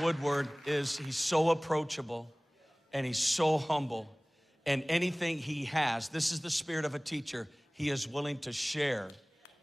Woodward is he's so approachable and he's so humble. And anything he has, this is the spirit of a teacher, he is willing to share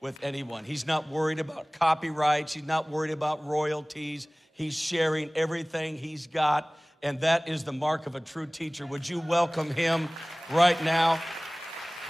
with anyone. He's not worried about copyrights, he's not worried about royalties. He's sharing everything he's got, and that is the mark of a true teacher. Would you welcome him right now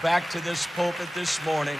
back to this pulpit this morning?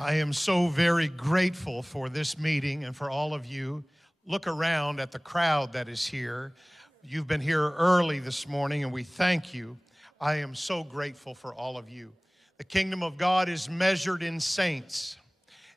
I am so very grateful for this meeting and for all of you. Look around at the crowd that is here. You've been here early this morning, and we thank you. I am so grateful for all of you. The kingdom of God is measured in saints,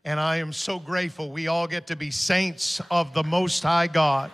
and I am so grateful we all get to be saints of the Most High God,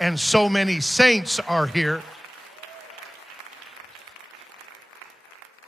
and so many saints are here.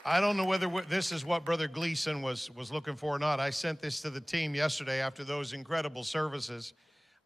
I don't know whether this is what Brother Gleason was, was looking for or not. I sent this to the team yesterday after those incredible services.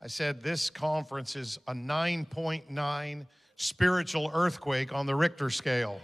I said, This conference is a 9.9 spiritual earthquake on the Richter scale.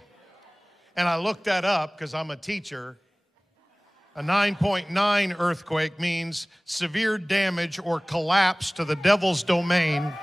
And I looked that up because I'm a teacher. A 9.9 earthquake means severe damage or collapse to the devil's domain.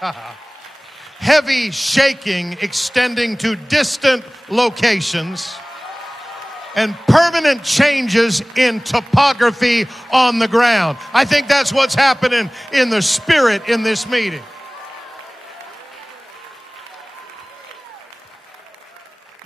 heavy shaking extending to distant locations, and permanent changes in topography on the ground. I think that's what's happening in the spirit in this meeting.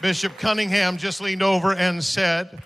Bishop Cunningham just leaned over and said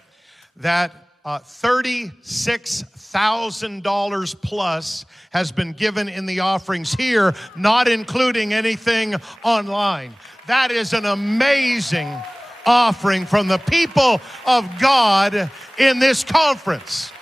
that uh, $36,000 plus has been given in the offerings here, not including anything online. That is an amazing offering from the people of God in this conference.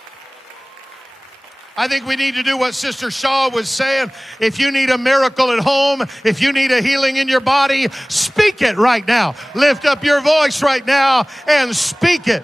I think we need to do what Sister Shaw was saying. If you need a miracle at home, if you need a healing in your body, speak it right now. Lift up your voice right now and speak it.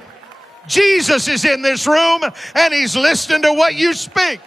Jesus is in this room and he's listening to what you speak.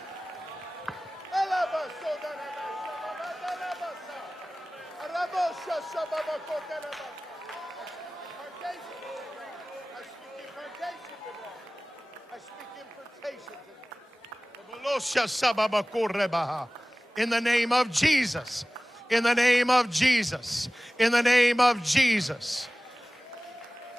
In the name of Jesus. In the name of Jesus. In the name of Jesus.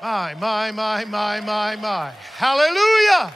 My, my, my, my, my, my. Hallelujah.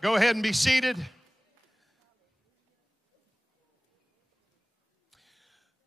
Go ahead and be seated.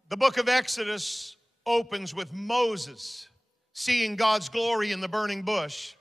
The book of Exodus opens with Moses seeing God's glory in the burning bush.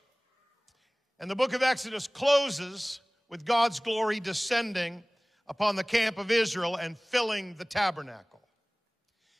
And the book of Exodus closes with God's glory descending upon the camp of Israel and filling the tabernacle.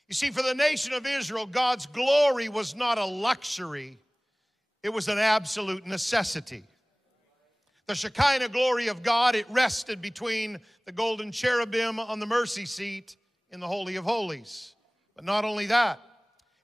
You see, for the nation of Israel, God's glory was not a luxury, it was an absolute necessity. The Shekinah glory of God, it rested between the golden cherubim on the mercy seat in the Holy of Holies. But not only that,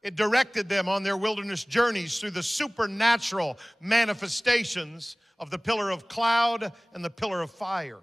it directed them on their wilderness journeys through the supernatural manifestations of the pillar of cloud and the pillar of fire.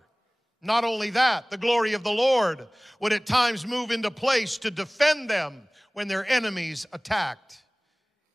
Not only that, the glory of the Lord would at times move into place to defend them when their enemies attacked.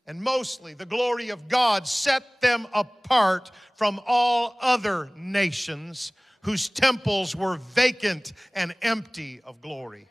And mostly, the glory of God set them apart from all other nations whose temples were vacant and empty of glory.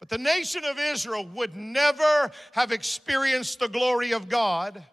But the nation of Israel would never have experienced the glory of God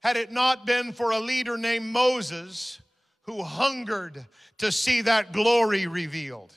had it not been for a leader named Moses who hungered to see that glory revealed.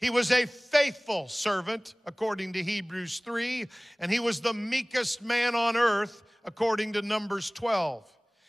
He was a faithful servant, according to Hebrews 3, and he was the meekest man on earth, according to Numbers 12.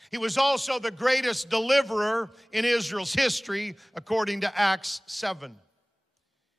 He was also the greatest deliverer in Israel's history, according to Acts 7.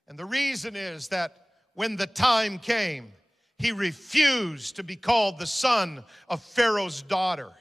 And the reason is that when the time came, he refused to be called the son of Pharaoh's daughter.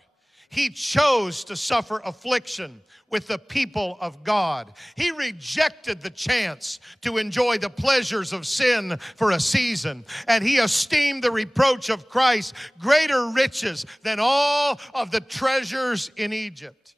He chose to suffer affliction with the people of God. He rejected the chance to enjoy the pleasures of sin for a season, and he esteemed the reproach of Christ greater riches than all of the treasures in Egypt.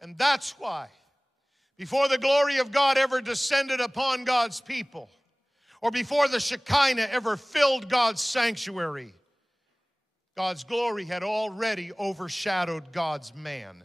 And that's why, before the glory of God ever descended upon God's people, or before the Shekinah ever filled God's sanctuary, God's glory had already overshadowed God's man.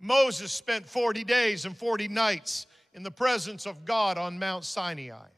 Moses spent 40 days and 40 nights in the presence of God on Mount Sinai.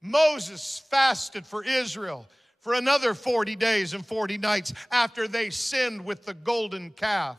Moses fasted for Israel for another 40 days and 40 nights after they sinned with the golden calf.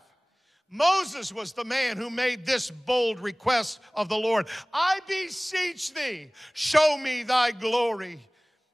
Moses was the man who made this bold request of the Lord I beseech thee, show me thy glory.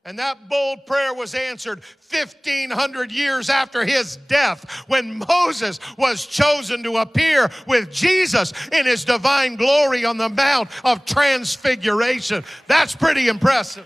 And that bold prayer was answered 1500 years after his death when Moses was chosen to appear with Jesus in his divine glory on the Mount of Transfiguration. That's pretty impressive.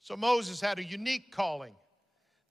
So Moses had a unique calling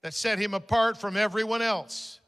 that set him apart from everyone else.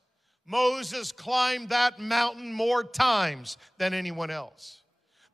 Moses climbed that mountain more times than anyone else.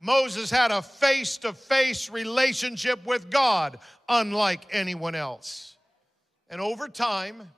Moses had a face to face relationship with God, unlike anyone else. And over time,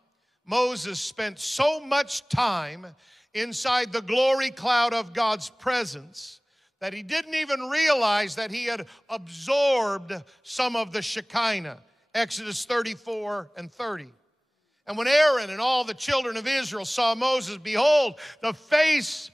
Moses spent so much time inside the glory cloud of God's presence that he didn't even realize that he had absorbed some of the Shekinah. Exodus 34 and 30. And when Aaron and all the children of Israel saw Moses, behold, the face,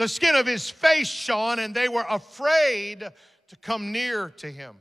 the skin of his face shone, and they were afraid to come near to him.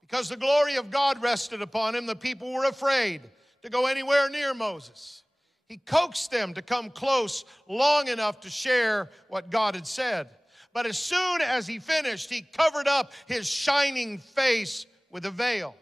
Because the glory of God rested upon him, the people were afraid to go anywhere near Moses. He coaxed them to come close long enough to share what God had said. But as soon as he finished, he covered up his shining face with a veil.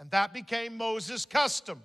And that became Moses' custom.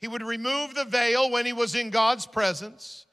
He would remove the veil when he was in God's presence.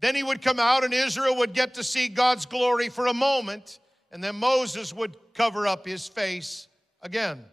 Then he would come out, and Israel would get to see God's glory for a moment. And then Moses would cover up his face again.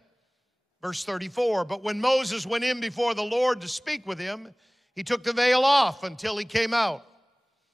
Verse 34 But when Moses went in before the Lord to speak with him, he took the veil off until he came out.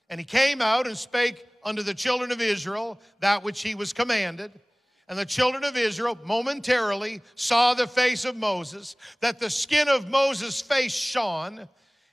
And he came out and spake unto the children of Israel that which he was commanded. And the children of Israel momentarily saw the face of Moses, that the skin of Moses' face shone.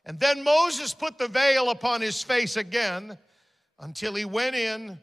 And then Moses put the veil upon his face again until he went in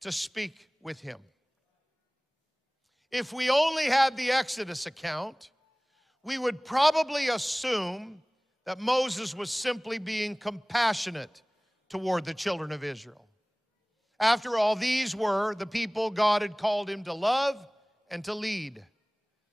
to speak with him. If we only had the Exodus account, we would probably assume that Moses was simply being compassionate toward the children of Israel. After all, these were the people God had called him to love and to lead.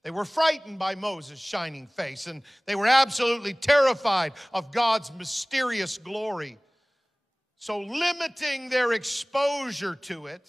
They were frightened by Moses' shining face, and they were absolutely terrified of God's mysterious glory. So, limiting their exposure to it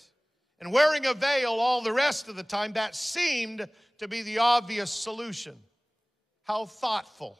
and wearing a veil all the rest of the time, that seemed to be the obvious solution. How thoughtful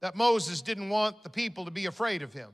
that Moses didn't want the people to be afraid of him.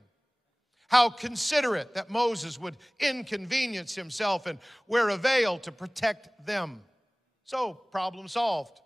How considerate that Moses would inconvenience himself and wear a veil to protect them. So, problem solved,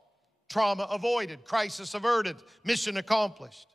trauma avoided, crisis averted, mission accomplished.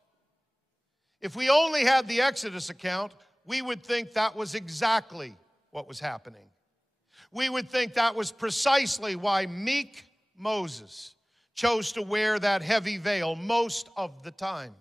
If we only had the Exodus account, we would think that was exactly what was happening. We would think that was precisely why meek Moses chose to wear that heavy veil most of the time.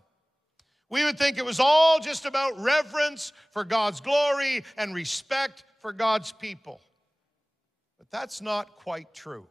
We would think it was all just about reverence for God's glory and respect for God's people. But that's not quite true.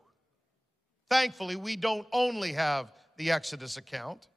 Thankfully, we don't only have the Exodus account.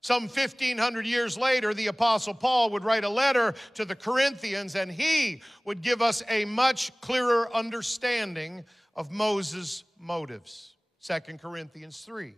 Some 1500 years later, the Apostle Paul would write a letter to the Corinthians, and he would give us a much clearer understanding of Moses' motives. 2 Corinthians 3.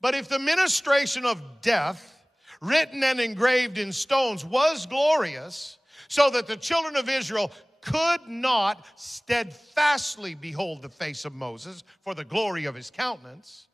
But if the ministration of death written and engraved in stones, was glorious, so that the children of Israel could not steadfastly behold the face of Moses for the glory of his countenance,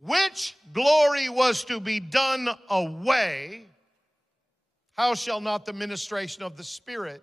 which glory was to be done away, how shall not the ministration of the Spirit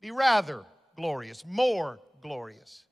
be rather glorious, more glorious?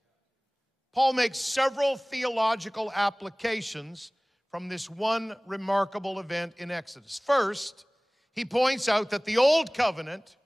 Paul makes several theological applications from this one remarkable event in Exodus. First, he points out that the old covenant,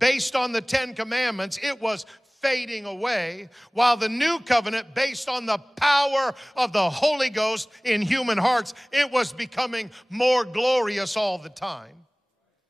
based on the Ten Commandments, it was fading away, while the new covenant, based on the power of the Holy Ghost in human hearts, it was becoming more glorious all the time.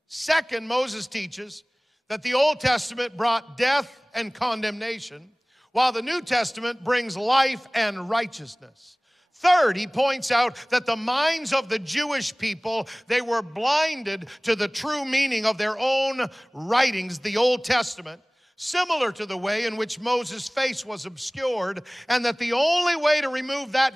Second, Moses teaches that the Old Testament brought death and condemnation, while the New Testament brings life and righteousness. Third, he points out that the minds of the Jewish people, they were blinded to the true meaning of their own writings, the Old Testament, similar to the way in which Moses' face was obscured, and that the only way to remove that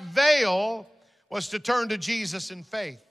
veil was to turn to Jesus in faith.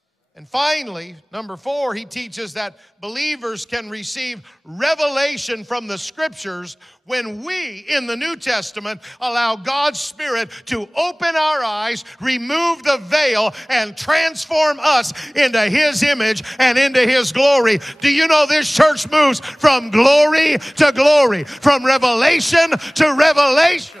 And finally, number four, he teaches that believers can receive revelation from the scriptures when we in the New Testament allow God's Spirit to open our eyes, remove the veil, and transform us into His image and into His glory. Do you know this church moves from glory to glory, from revelation to revelation?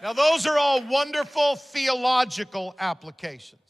Now, those are all wonderful theological applications.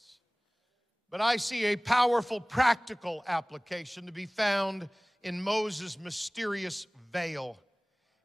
But I see a powerful practical application to be found in Moses' mysterious veil.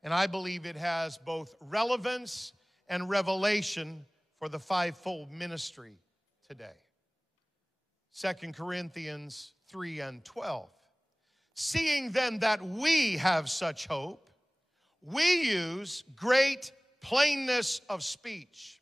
And I believe it has both relevance and revelation for the fivefold ministry today. 2 Corinthians 3 and 12. Seeing then that we have such hope, we use great plainness of speech.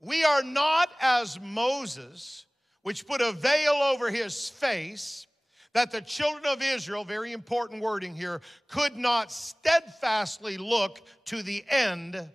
We are not as Moses, which put a veil over his face, that the children of Israel, very important wording here, could not steadfastly look to the end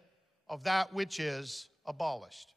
of that which is abolished.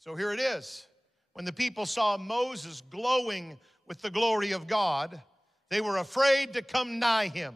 So here it is. When the people saw Moses glowing with the glory of God, they were afraid to come nigh him.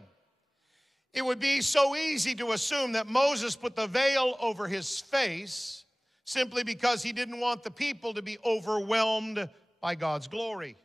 It would be so easy to assume that Moses put the veil over his face simply because he didn't want the people to be overwhelmed by God's glory.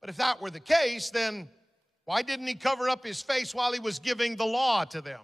But if that were the case, then why didn't he cover up his face while he was giving the law to them?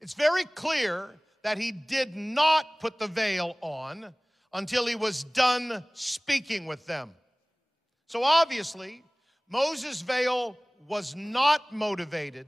It's very clear that he did not put the veil on until he was done speaking with them. So obviously, Moses' veil was not motivated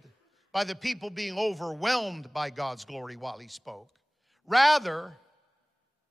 by the people being overwhelmed by God's glory while he spoke. Rather,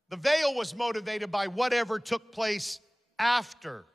the veil was motivated by whatever took place after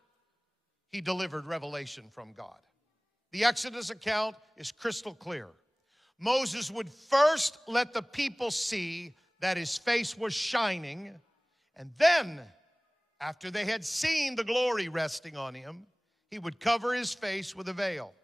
he delivered revelation from God. The Exodus account is crystal clear. Moses would first let the people see that his face was shining, and then, after they had seen the glory resting on him, he would cover his face with a veil.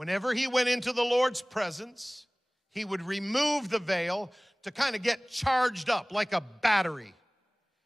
Whenever he went into the Lord's presence, he would remove the veil to kind of get charged up like a battery.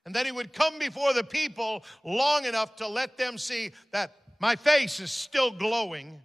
And then he would come before the people long enough to let them see that my face is still glowing.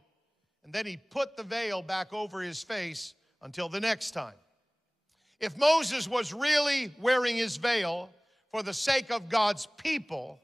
And then he put the veil back over his face until the next time. If Moses was really wearing his veil for the sake of God's people,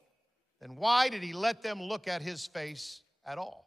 then why did he let them look at his face at all?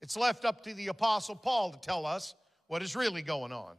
It's left up to the Apostle Paul to tell us what is really going on.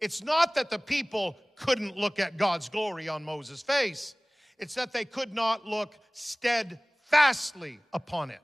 It's not that the people couldn't look at God's glory on Moses' face, it's that they could not look steadfastly upon it.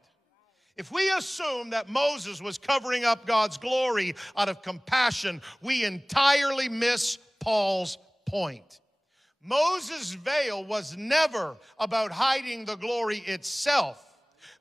If we assume that Moses was covering up God's glory out of compassion, we entirely miss Paul's point. Moses' veil was never about hiding the glory itself.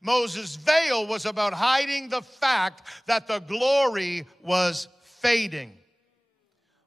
Moses' veil was about hiding the fact that the glory was fading.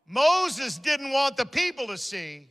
Moses didn't want the people to see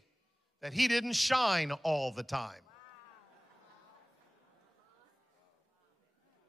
that he didn't shine all the time.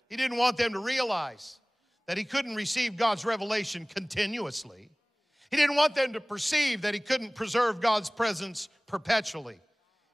He didn't want them to realize that he couldn't receive God's revelation continuously. He didn't want them to perceive that he couldn't preserve God's presence perpetually.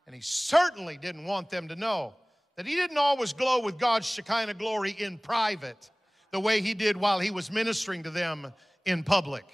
And he certainly didn't want them to know that he didn't always glow with God's Shekinah glory in private the way he did while he was ministering to them in public.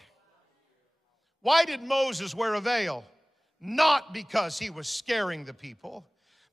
Why did Moses wear a veil? Not because he was scaring the people,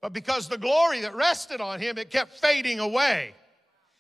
but because the glory that rested on him, it kept fading away.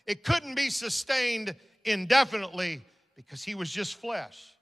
It couldn't be sustained indefinitely because he was just flesh.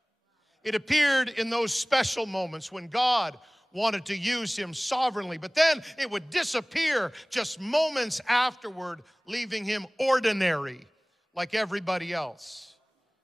It appeared in those special moments when God wanted to use him sovereignly, but then it would disappear just moments afterward, leaving him ordinary like everybody else.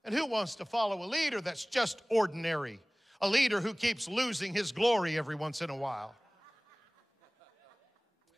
And who wants to follow a leader that's just ordinary? A leader who keeps losing his glory every once in a while.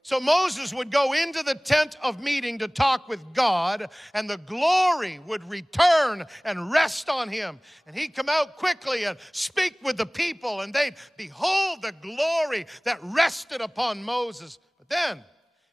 So Moses would go into the tent of meeting to talk with God, and the glory would return and rest on him. And he'd come out quickly and speak with the people, and they'd behold the glory that rested upon Moses. But then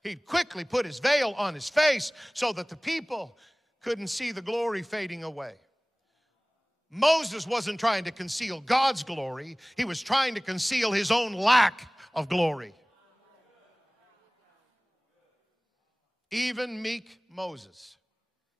he'd quickly put his veil on his face so that the people couldn't see the glory fading away. Moses wasn't trying to conceal God's glory, he was trying to conceal his own lack of glory. Even meek Moses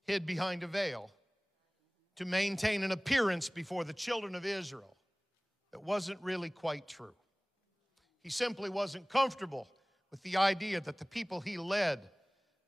hid behind a veil to maintain an appearance before the children of Israel that wasn't really quite true. He simply wasn't comfortable with the idea that the people he led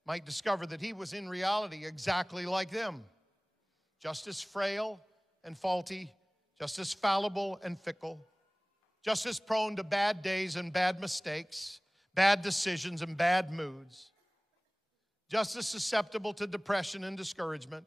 might discover that he was in reality exactly like them, just as frail and faulty, just as fallible and fickle, just as prone to bad days and bad mistakes, bad decisions and bad moods just as susceptible to depression and discouragement,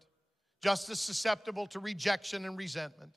just as susceptible to rejection and resentment,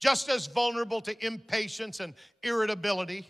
just as vulnerable to impatience and irritability,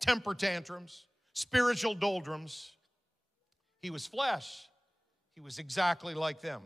temper tantrums, spiritual doldrums. He was flesh. He was exactly like them.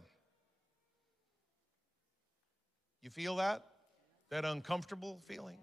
You feel that? That uncomfortable feeling?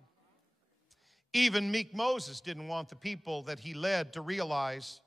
Even meek Moses didn't want the people that he led to realize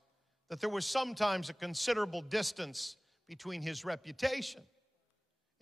that there was sometimes a considerable distance between his reputation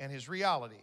and his reality.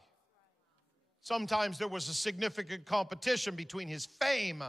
Sometimes there was a significant competition between his fame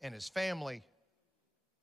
and his family.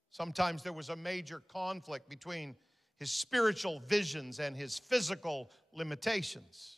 Sometimes there was a major conflict between his spiritual visions and his physical limitations.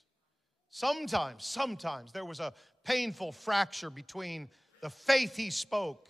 Sometimes, sometimes there was a painful fracture between the faith he spoke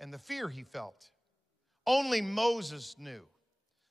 and the fear he felt. Only Moses knew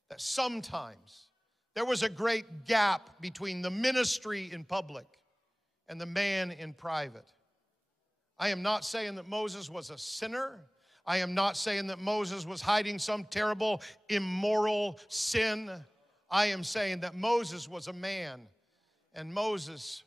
that sometimes there was a great gap between the ministry in public and the man in private. I am not saying that Moses was a sinner. I am not saying that Moses was hiding some terrible immoral sin. I am saying that Moses was a man and Moses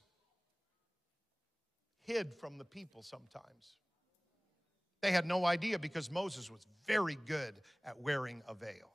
hid from the people sometimes. They had no idea because Moses was very good at wearing a veil.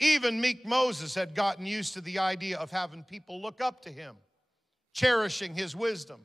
Even meek Moses had gotten used to the idea of having people look up to him, cherishing his wisdom,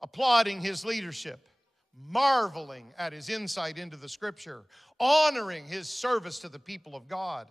applauding his leadership, marveling at his insight into the scripture, honoring his service to the people of God.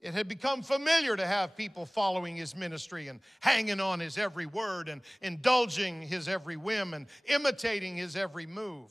It had become familiar to have people following his ministry and hanging on his every word and indulging his every whim and imitating his every move.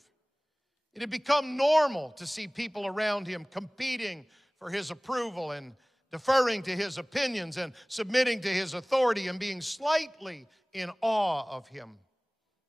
It had become normal to see people around him competing for his approval and deferring to his opinions and submitting to his authority and being slightly in awe of him.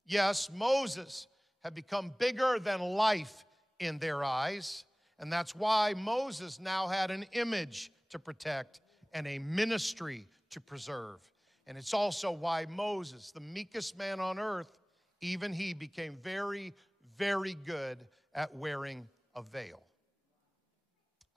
Yes, Moses had become bigger than life in their eyes, and that's why Moses now had an image to protect and a ministry to preserve. And it's also why Moses, the meekest man on earth, even he became very, very good at wearing a veil.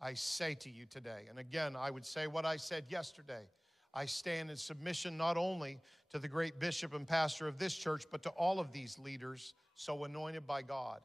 I say to you today. And again, I would say what I said yesterday. I stand in submission not only to the great bishop and pastor of this church, but to all of these leaders so anointed by God.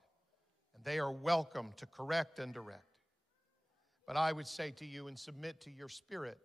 And they are welcome to correct and direct. But I would say to you and submit to your spirit,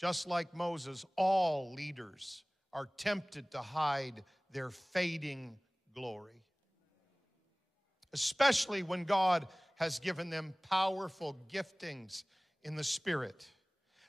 just like Moses, all leaders are tempted to hide their fading glory. Especially when God has given them powerful giftings in the Spirit,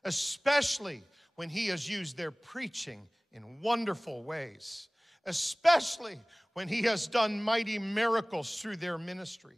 especially when He has used their preaching in wonderful ways, especially when He has done mighty miracles through their ministry,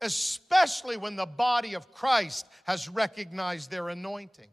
especially when the body of Christ has recognized their anointing,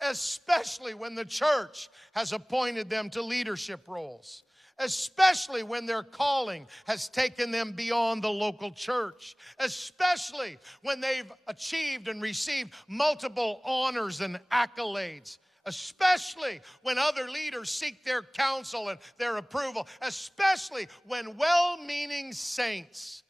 especially when the church has appointed them to leadership roles especially when their calling has taken them beyond the local church, especially when they've achieved and received multiple honors and accolades. Especially when other leaders seek their counsel and their approval, especially when well meaning saints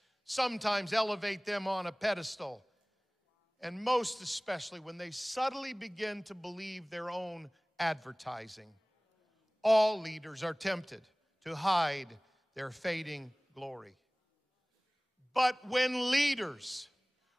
sometimes elevate them on a pedestal, and most especially when they subtly begin to believe their own advertising. All leaders are tempted to hide their fading glory. But when leaders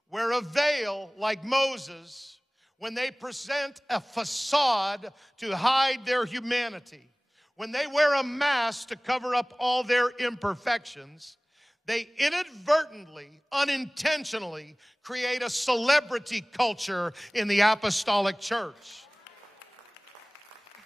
wear a veil like Moses, when they present a facade to hide their humanity, when they wear a mask to cover up all their imperfections, they inadvertently, unintentionally create a celebrity culture in the apostolic church.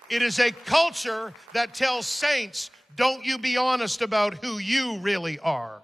It is a culture that tells saints, don't you be honest about who you really are.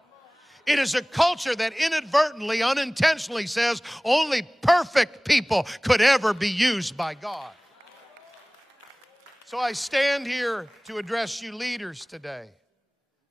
It is a culture that inadvertently, unintentionally says only perfect people could ever be used by God. So I stand here to address you leaders today.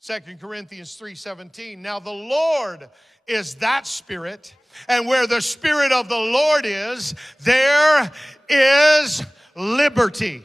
2 Corinthians 3:17. Now the Lord is that spirit, and where the spirit of the Lord is, there is liberty.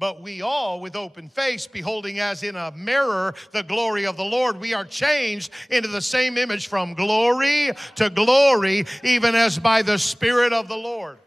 But we all, with open face, beholding as in a mirror the glory of the Lord, we are changed into the same image from glory to glory, even as by the Spirit of the Lord.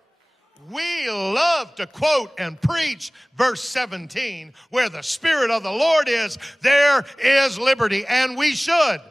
We love to quote and preach verse 17, where the Spirit of the Lord is, there is liberty, and we should.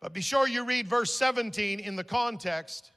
But be sure you read verse 17 in the context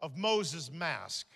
of Moses' mask.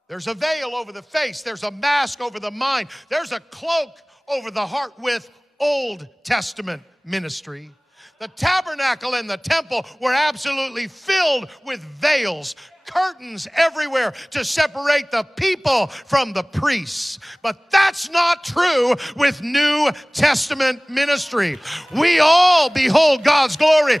There's a veil over the face, there's a mask over the mind, there's a cloak over the heart with Old Testament ministry. The tabernacle and the temple were absolutely filled with veils, curtains everywhere to separate the people from the priests. But that's not true with New Testament ministry. We all behold God's glory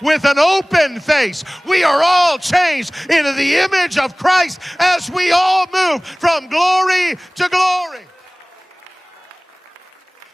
with an open face. We are all changed into the image of Christ as we all move from glory to glory.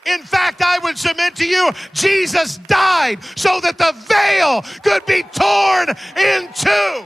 In fact, I would submit to you, Jesus died so that the veil could be torn in two.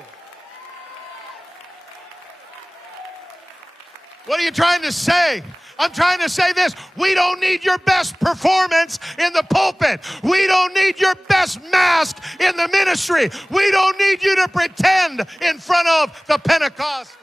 What are you trying to say? I'm trying to say this. We don't need your best performance in the pulpit. We don't need your best mask in the ministry. We don't need you to pretend in front of the Pentecostal.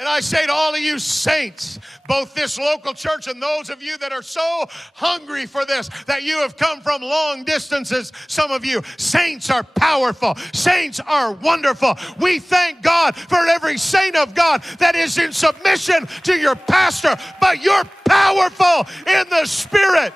And I say to all of you saints, both this local church and those of you that are so hungry for this, that you have come from long distances, some of you, saints are powerful. Saints are wonderful. We thank God for every saint of God that is in submission to your pastor, but you're powerful in the spirit.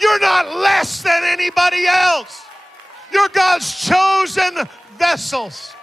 You're not less than anybody else. You're God's chosen vessels.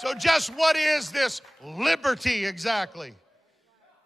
So, just what is this liberty exactly?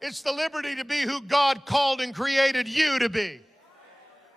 It's the liberty to be who God called and created you to be.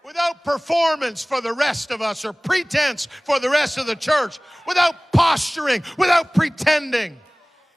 Without performance for the rest of us or pretense for the rest of the church, without posturing, without pretending.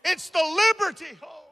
It's the liberty. Oh,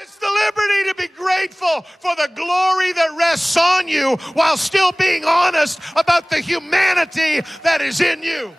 it's the liberty to be grateful for the glory that rests on you while still being honest about the humanity that is in you.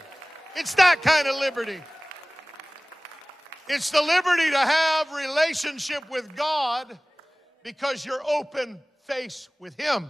It's that kind of liberty. It's the liberty to have relationship with God because you're open face with Him.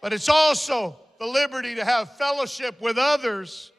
But it's also the liberty to have fellowship with others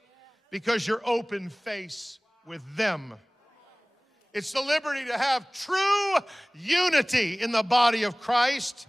because you're open face with them. It's the liberty to have true unity in the body of Christ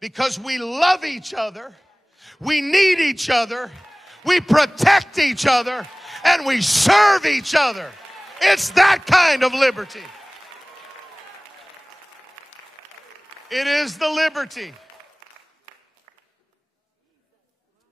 because we love each other, we need each other, we protect each other, and we serve each other. It's that kind of liberty. It is the liberty.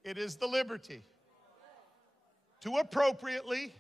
It is the liberty to appropriately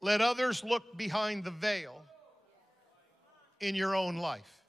let others look behind the veil in your own life.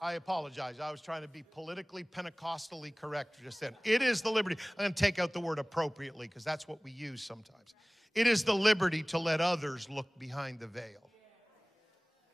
I apologize. I was trying to be politically Pentecostally correct just then. It is the liberty. I'm going to take out the word appropriately because that's what we use sometimes. It is the liberty to let others look behind the veil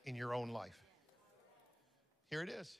in your own life. Here it is.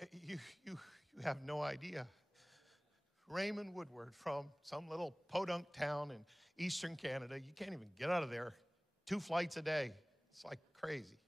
Eh, you, you, you have no idea. Raymond Woodward from some little podunk town in eastern Canada. You can't even get out of there. Two flights a day. It's like crazy.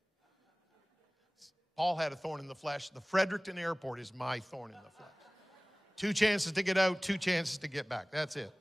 Paul had a thorn in the flesh. The Fredericton airport is my thorn in the flesh. Two chances to get out, two chances to get back. That's it.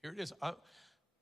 Here it is. Uh,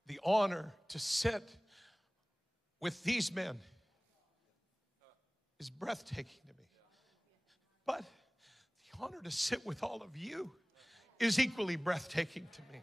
the honor to sit with these men is breathtaking to me. But the honor to sit with all of you is equally breathtaking to me.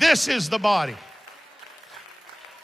This is the body.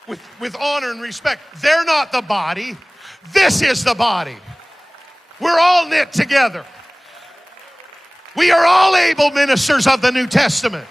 With, with honor and respect, they're not the body. This is the body. We're all knit together. We are all able ministers of the New Testament.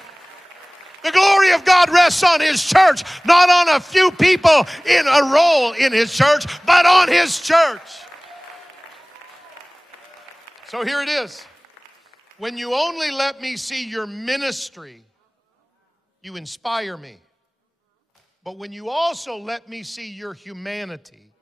The glory of God rests on His church, not on a few people in a role in His church, but on His church. So here it is. When you only let me see your ministry, you inspire me. But when you also let me see your humanity,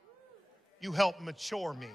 you help mature me.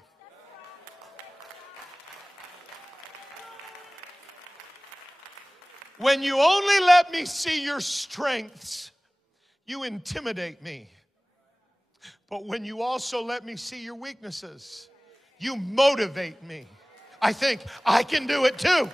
When you only let me see your strengths, you intimidate me. But when you also let me see your weaknesses, you motivate me. I think I can do it too.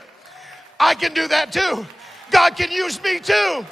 I can do that too. God can use me too.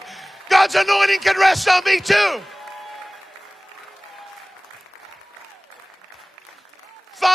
God's anointing can rest on me too.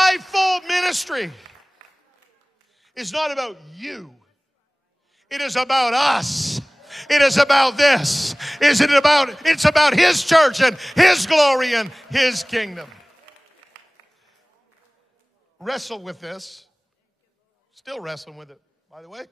Fivefold ministry is not about you. It is about us. It is about this. Is it about it's about his church and his glory and his kingdom. Wrestle with this. Still wrestling with it, by the way.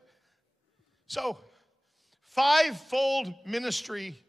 So, fivefold ministry.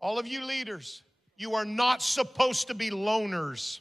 All of you leaders, you are not supposed to be loners.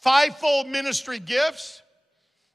Fivefold ministry gifts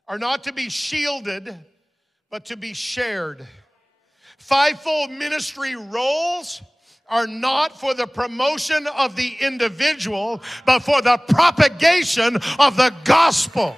are not to be shielded but to be shared. Fivefold ministry roles are not for the promotion of the individual, but for the propagation of the gospel.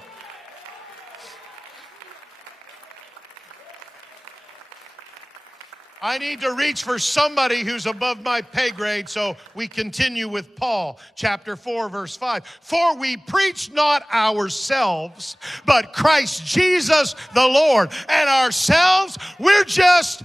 I need to reach for somebody who's above my pay grade, so we continue with Paul, chapter 4, verse 5. For we preach not ourselves, but Christ Jesus the Lord, and ourselves, we're just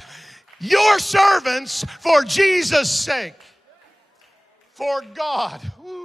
your servants for Jesus' sake. For God. Ooh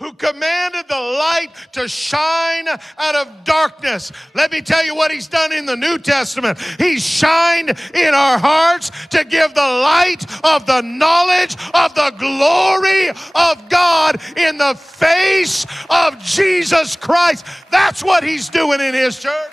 who commanded the light to shine out of darkness. Let me tell you what he's done in the New Testament. He's shined in our hearts to give the light of the knowledge of the glory of God in the face of Jesus Christ. That's what he's doing in his church.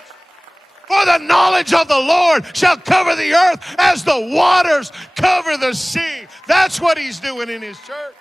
For the knowledge of the Lord shall cover the earth as the waters cover the sea. That's what he's doing in his church.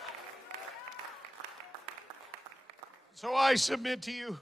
So I submit to you,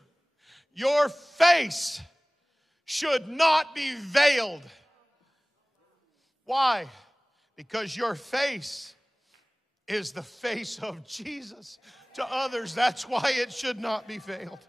your face should not be veiled. Why? Because your face is the face of Jesus to others. That's why it should not be veiled.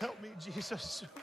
Help me, Jesus.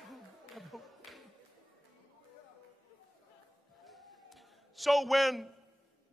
So when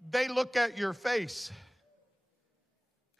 they look at your face.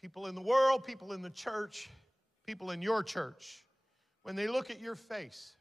People in the world, people in the church, people in your church, when they look at your face,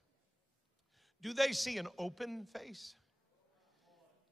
do they see an open face?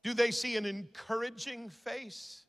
Do they see an encouraging face?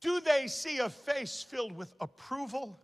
Do they see a face filled with approval?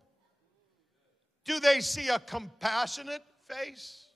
Do they see a compassionate face?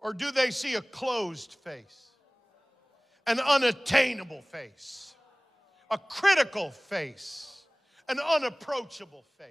Or do they see a closed face? An unattainable face? a critical face, an unapproachable face?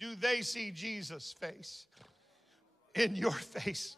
Do they see Jesus' face in your face?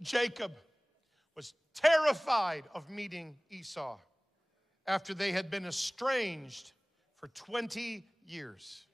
Jacob was terrified of meeting Esau after they had been estranged for 20 years.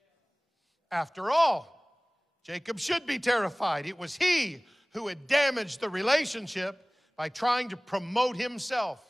After all, Jacob should be terrified. It was he who had damaged the relationship by trying to promote himself.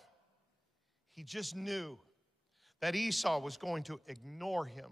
He just knew that Esau was going to ignore him,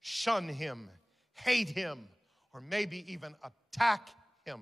shun him, hate him, or maybe even attack him.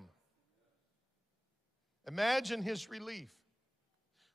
Imagine his relief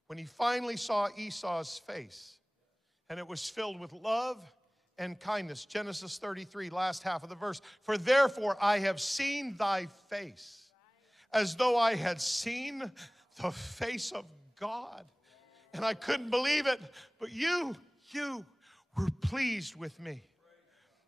when he finally saw Esau's face and it was filled with love and kindness. Genesis 33, last half of the verse. For therefore I have seen thy face as though I had seen the face of God. And I couldn't believe it, but you, you were pleased with me.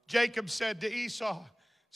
Jacob said to Esau,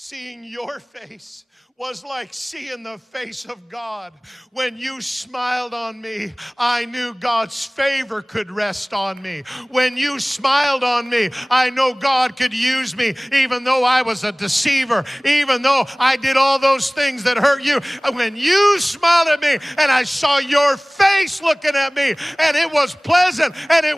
Seeing your face was like seeing the face of God. When you smiled on me, I knew God's favor could rest on me. When you smiled on me, I know God could use me, even though I was a deceiver, even though I did all those things that hurt you. When you smiled at me and I saw your face looking at me, and it was pleasant and it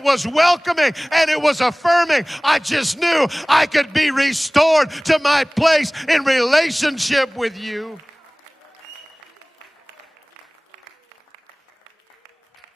was welcoming and it was affirming, I just knew I could be restored to my place in relationship with you.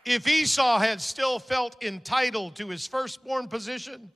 If Esau had still felt entitled to his firstborn position,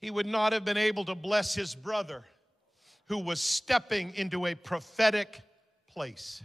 he would not have been able to bless his brother who was stepping into a prophetic place.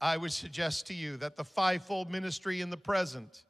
I would suggest to you that the fivefold ministry in the present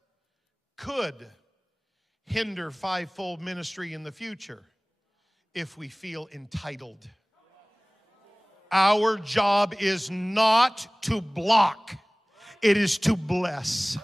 could hinder fivefold ministry in the future if we feel entitled. Our job is not to block, it is to bless.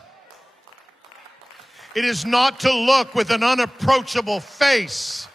It is not to look with an unapproachable face.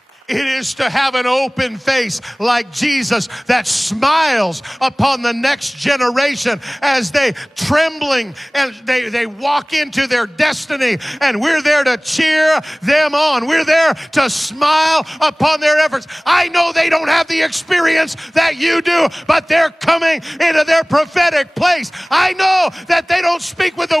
It is to have an open face like Jesus that smiles upon the next generation as they trembling and they, they walk into their destiny. And we're there to cheer them on. We're there to smile upon their efforts. I know they don't have the experience that you do, but they're coming into their prophetic place. I know that they don't speak with the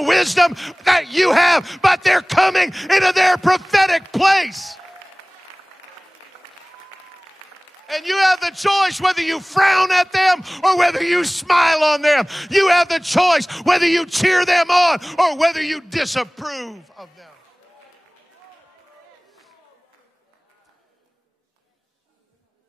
wisdom that you have, but they're coming into their prophetic place. And you have the choice whether you frown at them or whether you smile on them. You have the choice whether you cheer them on or whether you disapprove of them.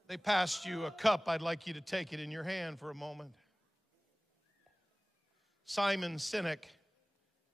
They passed you a cup. I'd like you to take it in your hand for a moment. Simon Sinek,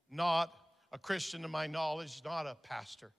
not a Christian to my knowledge, not a pastor.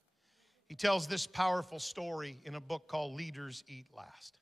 He tells this powerful story in a book called Leaders Eat Last.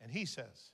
And he says,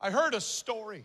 I heard a story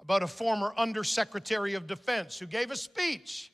about a former undersecretary of defense who gave a speech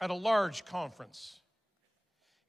at a large conference.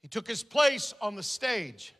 He took his place on the stage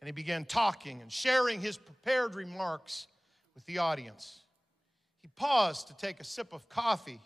and he began talking and sharing his prepared remarks with the audience. He paused to take a sip of coffee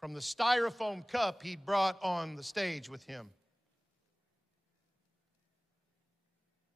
from the styrofoam cup he'd brought on the stage with him.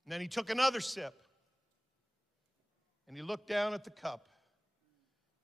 And then he took another sip and he looked down at the cup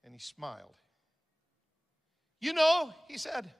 and he smiled. You know, he said,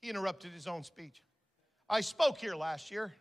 he interrupted his own speech. I spoke here last year.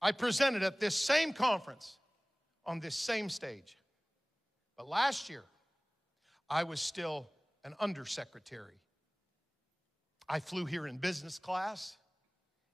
I presented at this same conference on this same stage. But last year, I was still an undersecretary. I flew here in business class,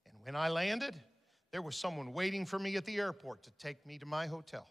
and when I landed, there was someone waiting for me at the airport to take me to my hotel.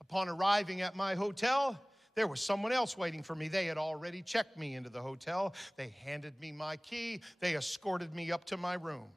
Upon arriving at my hotel, there was someone else waiting for me. They had already checked me into the hotel. They handed me my key. They escorted me up to my room.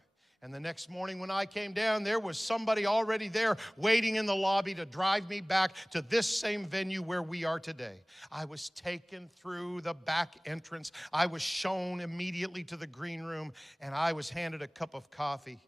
And the next morning, when I came down, there was somebody already there waiting in the lobby to drive me back to this same venue where we are today. I was taken through the back entrance. I was shown immediately to the green room, and I was handed a cup of coffee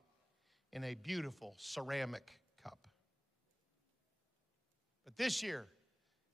in a beautiful ceramic. But this year,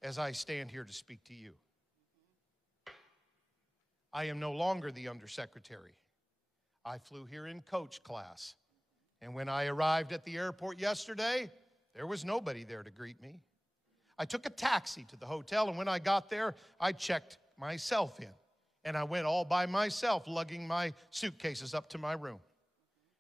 as I stand here to speak to you, I am no longer the undersecretary. I flew here in coach class. And when I arrived at the airport yesterday, there was nobody there to greet me. I took a taxi to the hotel, and when I got there, I checked myself in. And I went all by myself, lugging my suitcases up to my room.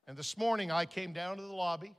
And this morning, I came down to the lobby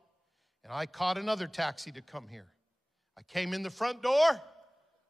and I caught another taxi to come here. I came in the front door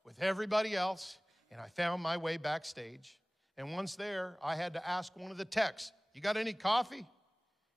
with everybody else, and I found my way backstage. And once there, I had to ask one of the techs, You got any coffee?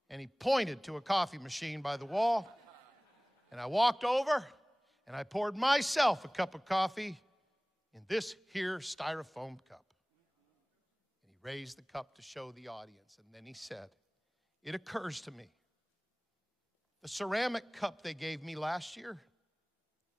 And he pointed to a coffee machine by the wall. And I walked over and I poured myself a cup of coffee in this here styrofoam cup. And he raised the cup to show the audience. And then he said, It occurs to me the ceramic cup they gave me last year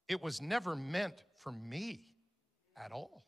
it was never meant for me at all.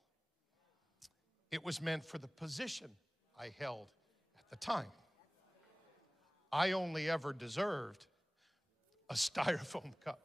It was meant for the position I held at the time. I only ever deserved a styrofoam cup.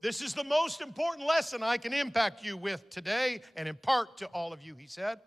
This is the most important lesson I can impact you with today and impart to all of you, he said.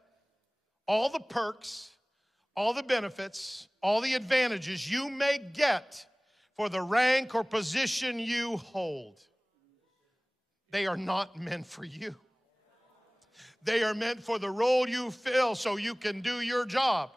All the perks, all the benefits, all the advantages you may get for the rank or position you hold, they are not meant for you. They are meant for the role you fill so you can do your job.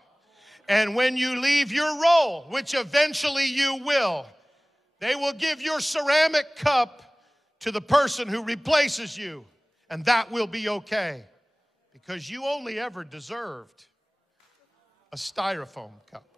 And when you leave your role, which eventually you will, they will give your ceramic cup to the person who replaces you, and that will be okay because you only ever deserved a styrofoam cup.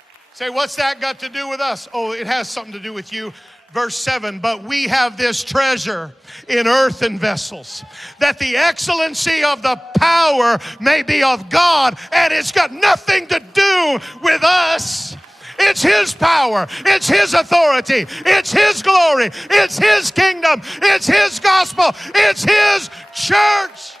Say, what's that got to do with us? Oh, it has something to do with you verse 7 but we have this treasure in earthen vessels that the excellency of the power may be of god and it's got nothing to do with us it's His power. It's His authority. It's His glory. It's His kingdom. It's His gospel. It's His church.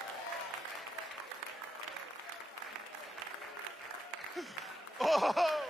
Oh.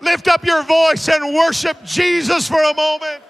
Lift up your voice and worship Jesus for a moment.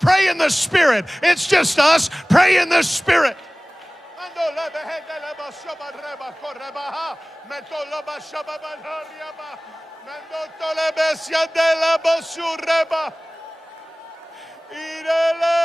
Pray in the Spirit. It's just us. Pray in the Spirit. Irele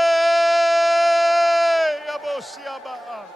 Abosiaba.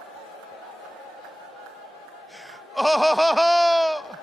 Oh.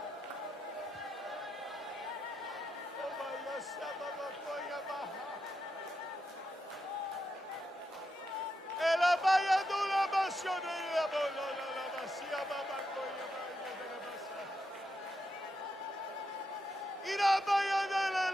Irabaya de la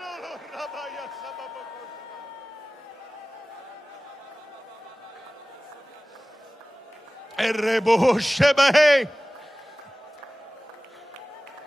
rabaya sababoko. Ereboshebe.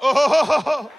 Oh.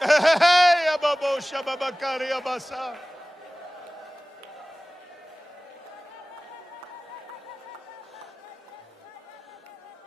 Hey, ababo shababakari abasa.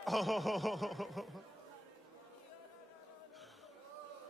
Oh.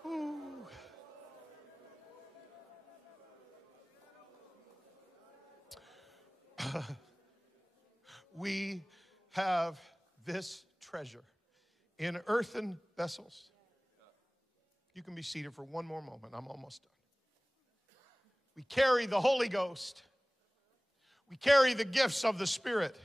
Ooh. we have this in earthen vessels. You can be seated for one more moment. I'm almost done. We carry the Holy Ghost, we carry the gifts of the Spirit,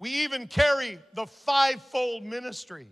we even carry the fivefold ministry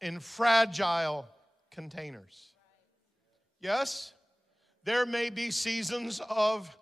in fragile containers. Yes, there may be seasons of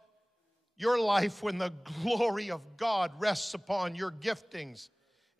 your life when the glory of God rests upon your giftings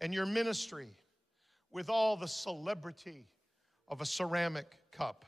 and your ministry with all the celebrity of a ceramic cup.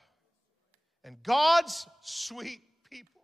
And God's sweet people,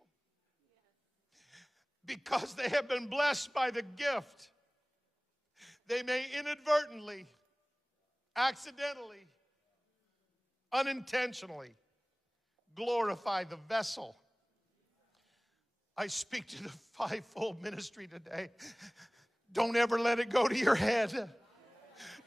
because they have been blessed by the gift, they may inadvertently, accidentally, unintentionally glorify the vessel I speak to the fivefold ministry today. Don't ever let it go to your head.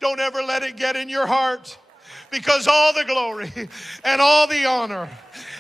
Don't ever let it get in your heart because all the glory and all the honor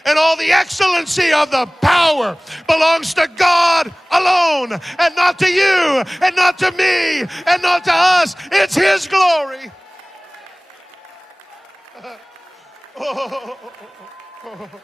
and all the excellency of the power belongs to God alone and not to you and not to me and not to us. It's His glory.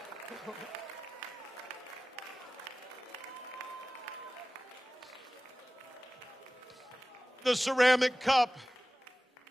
The ceramic cup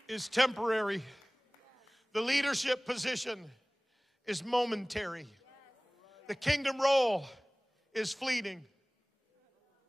is temporary. The leadership position is momentary. The kingdom role is fleeting.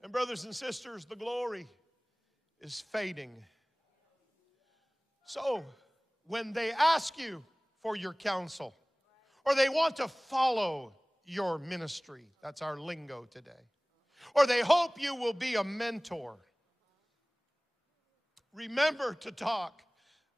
And, brothers and sisters, the glory is fading. So, when they ask you for your counsel, or they want to follow your ministry. That's our lingo today. Or they hope you will be a mentor. Remember to talk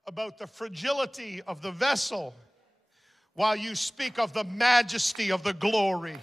about the fragility of the vessel while you speak of the majesty of the glory.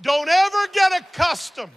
Don't ever get accustomed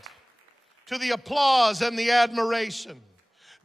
to the applause and the admiration.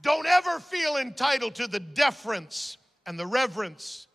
Don't ever feel entitled to the deference and the reverence.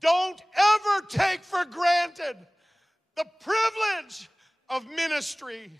Don't ever take for granted the privilege of ministry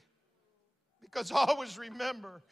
because always remember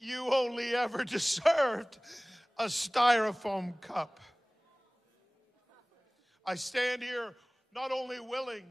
you only ever deserved a styrofoam cup. I stand here not only willing,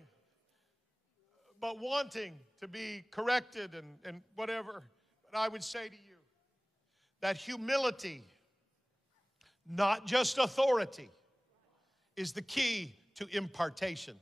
but wanting to be corrected and, and whatever. But I would say to you that humility, not just authority, is the key to impartation.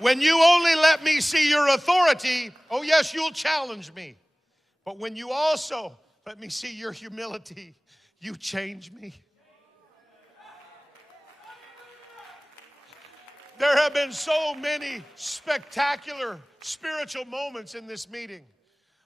When you only let me see your authority, oh, yes, you'll challenge me. But when you also let me see your humility, you change me. There have been so many spectacular spiritual moments in this meeting.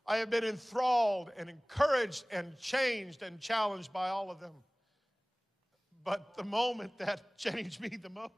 I have been enthralled and encouraged and changed and challenged by all of them. But the moment that changed me the most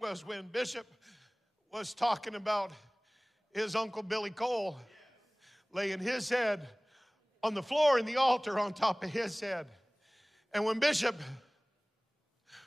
was when Bishop was talking about his uncle Billy Cole laying his head on the floor in the altar on top of his head. And when Bishop,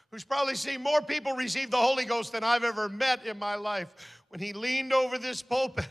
who's probably seen more people receive the Holy Ghost than I've ever met in my life, when he leaned over this pulpit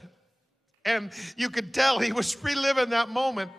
and you could tell he was reliving that moment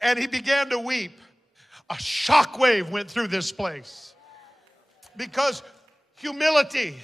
and he began to weep, a shockwave went through this place because humility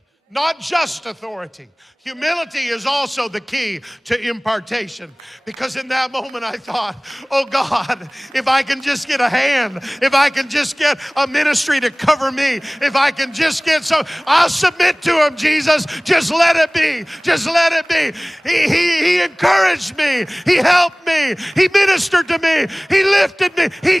not just authority. Humility is also the key to impartation. Because in that moment I thought, oh God, if I can just get a hand, if I can just get a ministry to cover me, if I can just get some, I'll submit to him, Jesus. Just let it be. Just let it be. He, he, he encouraged me. He helped me. He ministered to me. He lifted me. He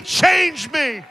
changed me.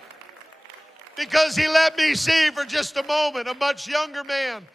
Because he let me see for just a moment a much younger man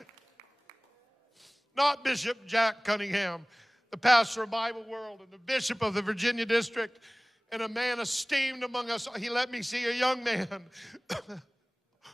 not Bishop Jack Cunningham, the pastor of Bible World and the bishop of the Virginia district, and a man esteemed among us. He let me see a young man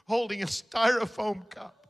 holding a styrofoam cup.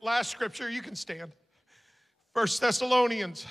Last scripture, you can stand. First Thessalonians.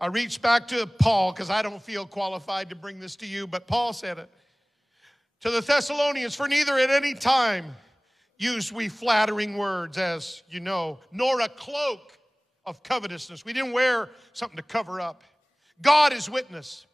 I reached back to Paul because I don't feel qualified to bring this to you, but Paul said it. To the Thessalonians, for neither at any time used we flattering words, as you know, nor a cloak of covetousness. We didn't wear something to cover up. God is witness.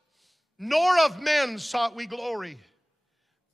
Nor of men sought we glory,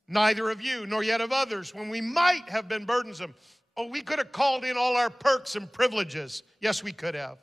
neither of you, nor yet of others, when we might have been burdensome. Oh, we could have called in all our perks and privileges. Yes, we could have,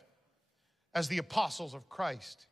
as the apostles of Christ.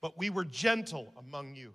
But we were gentle among you,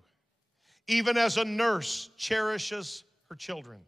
even as a nurse cherishes her children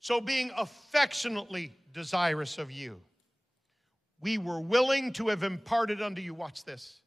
so, being affectionately desirous of you, we were willing to have imparted unto you, watch this,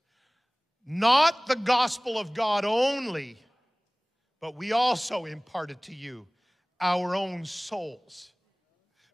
not the gospel of God only, but we also imparted to you our own souls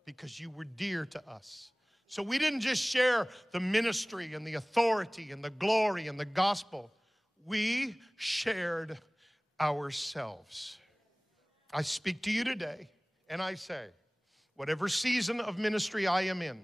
because you were dear to us. So we didn't just share the ministry and the authority and the glory and the gospel, we shared ourselves. I speak to you today and I say, whatever season of ministry I am in,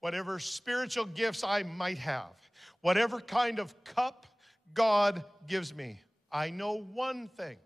whatever spiritual gifts I might have, whatever kind of cup God gives me, I know one thing.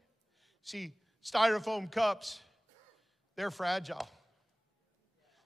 See, styrofoam cups, they're fragile.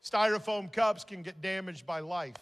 Styrofoam cups can get damaged by life.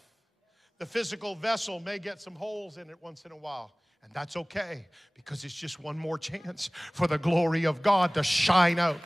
The physical vessel may get some holes in it once in a while. And that's okay because it's just one more chance for the glory of God to shine out.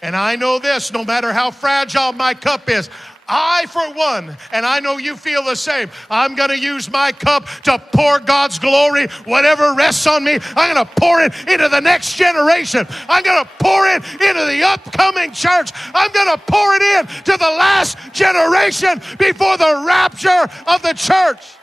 And I know this no matter how fragile my cup is, I, for one, and I know you feel the same, I'm going to use my cup to pour God's glory, whatever rests on me, I'm going to pour it into the next generation. I'm going to pour it into the upcoming church. I'm going to pour it in to the last generation before the rapture of the church.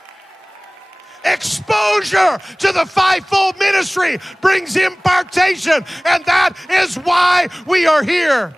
Exposure to the fivefold ministry brings impartation, and that is why we are here.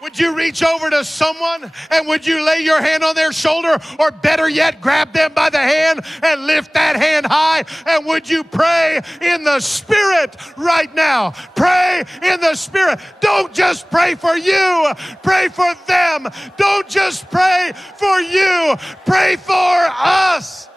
Would you reach over to someone and would you lay your hand on their shoulder or better yet, grab them by the hand and lift that hand high? And would you pray in the Spirit right now? Pray in the Spirit. Don't just pray for you, pray for them. Don't just pray for you, pray for us.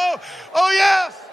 Oh, oh yes.